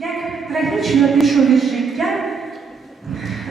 як трагічно пішов із життя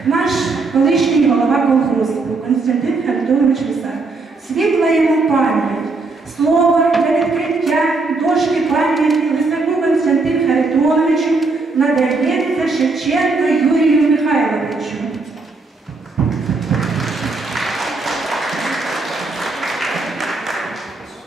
наш колишній голова колгоспу Константин Харитонович Лисак. Світла йому пам'ять. Слово для відкриття дошки пам'яті Лисаку Константину Харитоновичу надається Шевченко Юрію Михайловичу.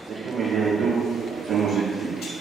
з якими я йду в цьому житті.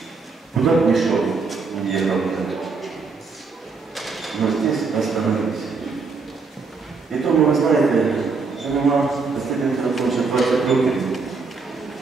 Куда б ни шел, не ехал я. Но здесь остановился. І тому, ви знаєте, вже нема Константина Федоровича 20 років,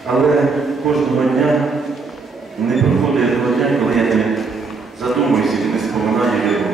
але кожного дня не проходить того дня, коли я не задумуюся і не споминаю його.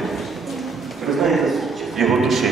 Ви знаєте, його душі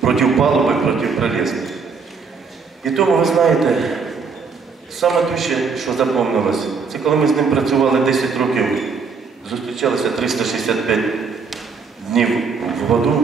проти палуби, проти пролесних. І тому, ви знаєте, Саме дужче, що запомнилось, це коли ми з ним працювали 10 років, зустрічалися 365 днів в году,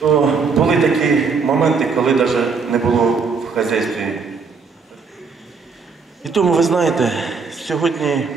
то були такі моменти, коли навіть не було в хазяйстві. І тому ви знаєте, сьогодні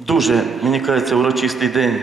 дуже, мені кажеться, урочистий день,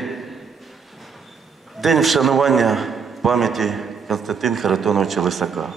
день вшанування пам'яті Константина Харитоновича Лисака.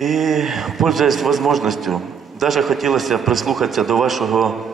І, пользуясь можливістю, навіть хотілося прислухатися до, вашого,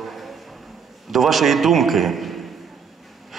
до вашої думки,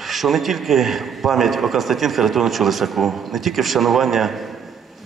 що не тільки пам'ять о Константину Харитоновичу Лисаку, не тільки вшанування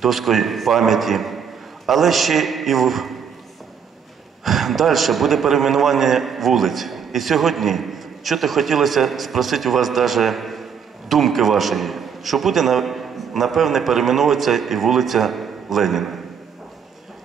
доскою пам'яті, але ще і в... далі буде перейменування вулиць. І сьогодні, то хотілося спросити у вас навіть думки вашої, що буде, напевне, перейменовуватися і вулиця Леніна.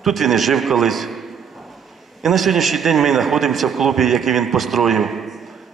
Тут він і жив колись. І на сьогоднішній день ми знаходимося в клубі, який він построїв.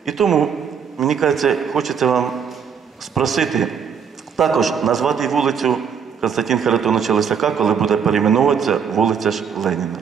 І тому, мені кажеться, хочеться вам спросити також назвати вулицю Константина Харитоновича Лисака, коли буде перейменовуватися вулиця ж Леніна.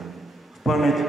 Пам'ять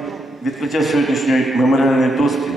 відкриття сьогоднішньої меморіальної доски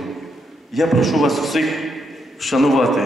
я прошу вас всіх вшанувати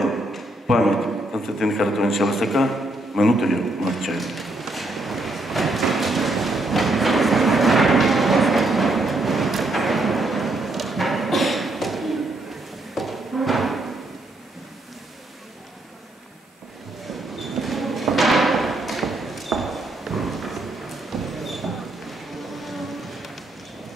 пам'ять Константина Харитоновича Лисака минутою мовчання.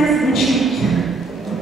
Пісня звучить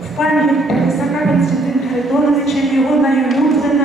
в пам'ять Лисака Константина Харитоновича його найулюблена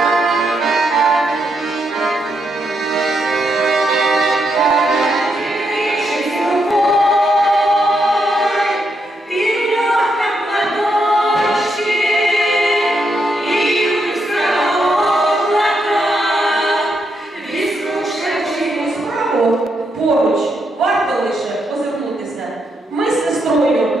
Поруч варто лише озирнутися. Ми з сестрою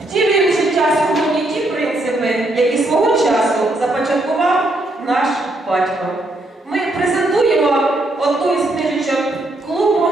втілюємо життя сьогодні ті принципи, які свого часу започаткував наш батько. Ми презентуємо одну із книжечок клубу,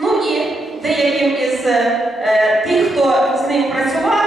ну і деяким із е, тих, хто з ним працював.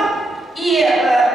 І е,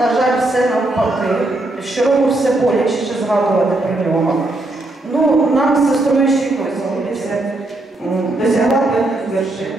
на жаль, все навпаки. Щороку все боляче згадувати про нього. Ну, нам з сестрою ще м, досягла певних вершин.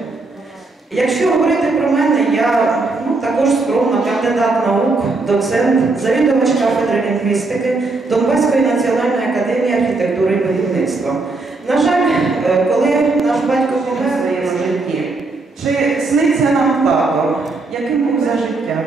Якщо говорити про мене, я ну, також скромна кандидат наук, доцент, завідувач кафедри лінгвістики Донбаської національної академії архітектури і будівництва. На жаль, е, коли наш батько помер в своєму житті, чи сниться нам тато, яким був за життя?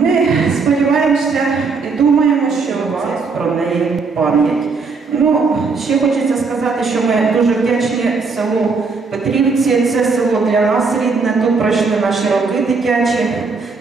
Ми сподіваємося і думаємо, що у вас про неї пам'ять. Ну, ще хочеться сказати, що ми дуже вдячні селу Петрівці. Це село для нас рідне. Тут пройшли наші роки дитячі,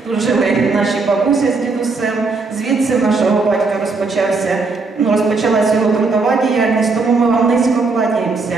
тут жили наші бабуся з дідусем. Звідси нашого батька розпочався, ну, розпочалася його трудова діяльність, тому ми вам низько кладаємося.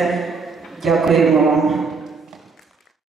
Дякуємо вам.